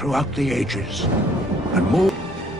throughout the ages. And more,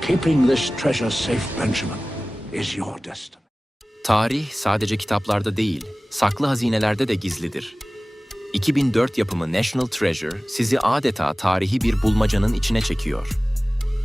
keeping this treasure safe, Benjamin, is your destiny. Tarih sadece kitaplarda değil, saklı hazinelerde de gizlidir. 2004 yapımı National Treasure sizi adeta tarihi bir bulmacanın içine çekiyor.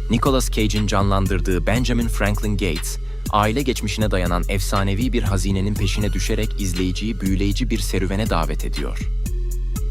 Nicolas Cage'in canlandırdığı Benjamin Franklin Gates, aile geçmişine dayanan efsanevi bir hazinenin peşine düşerek izleyiciyi büyüleyici bir serüvene davet ediyor.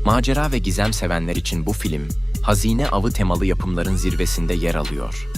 Macera ve gizem sevenler için bu film, hazine avı temalı yapımların zirvesinde yer alıyor.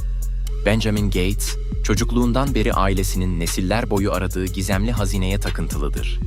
Benjamin Gates, çocukluğundan beri ailesinin nesiller boyu aradığı gizemli hazineye takıntılıdır.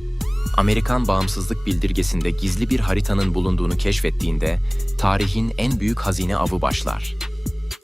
Amerikan bağımsızlık bildirgesinde gizli bir haritanın bulunduğunu keşfettiğinde tarihin en büyük hazine avı başlar.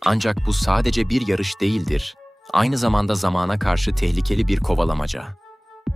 Ancak bu sadece bir yarış değildir, aynı zamanda zamana karşı tehlikeli bir kovalamaca.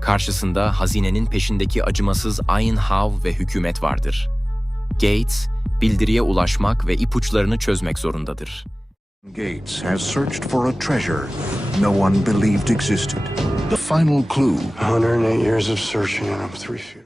Karşısında hazinenin peşindeki acımasız Eisenhower ve hükümet vardır. Gates, bildiriye ulaşmak ve ipuçlarını çözmek zorundadır. Gates has searched for a treasure no one believed existed. The final clue 108 years of searching and I'm three feet.